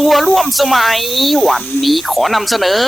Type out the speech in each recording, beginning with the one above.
รัวร่วมสมัย วันนี้ขอนำเสนอ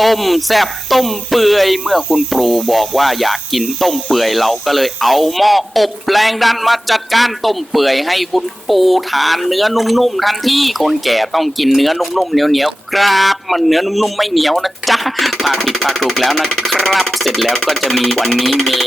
ต้มแซบต้มเปื่อย เมื่อคุณปรูบอกว่าอยากกินต้มเปื่อยเราก็เลยเอาหม้ออบแรงดันมาจัดการต้มเปื่อยให้คุณปูทานเนื้อนุ่มๆทันทีคนแก่ต้องกินเนื้อนุ่มๆเหนียวๆครับมันเนื้อนุ่มๆไม่เหนียวนะจ๊ะภาผิดภาคถูกแล้วนะครับ เสร็จแล้วก็จะมีวันนี้มี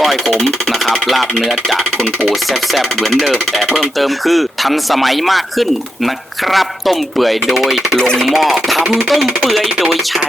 ก้อยขมนะครับลาบเนื้อจากคุณปู่แซบๆเหมือนเดิม แต่เพิ่มเติมคือทันสมัยมากขึ้นนะครับต้มเปื่อยโดยลงหม้อทำต้มเปื่อยโดยใช้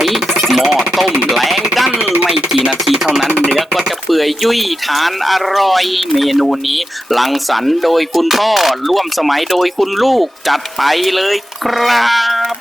หม้อต้มแรงดันไม่กี่นาทีเท่านั้นเนื้อก็จะเปื่อยยุ่ยทานอร่อย เมนูนี้ลังสรรค์โดยคุณพ่อร่วมสมัยโดยคุณลูกจัดไปเลยครับ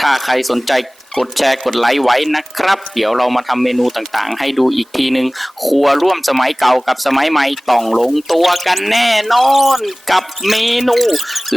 ถ้าใครสนใจกดแชร์กดไลค์ไว้นะครับ เดี๋ยวเรามาทำเมนูต่างๆ ให้ดูอีกทีหนึ่งครัวร่วมสมัยเก่ากับสมัยใหม่ต้องลงตัวกันแน่นอนกับเมนู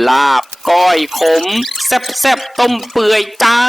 ลาบ ก้อยขมแซ่บๆต้มเปื่อยจ้า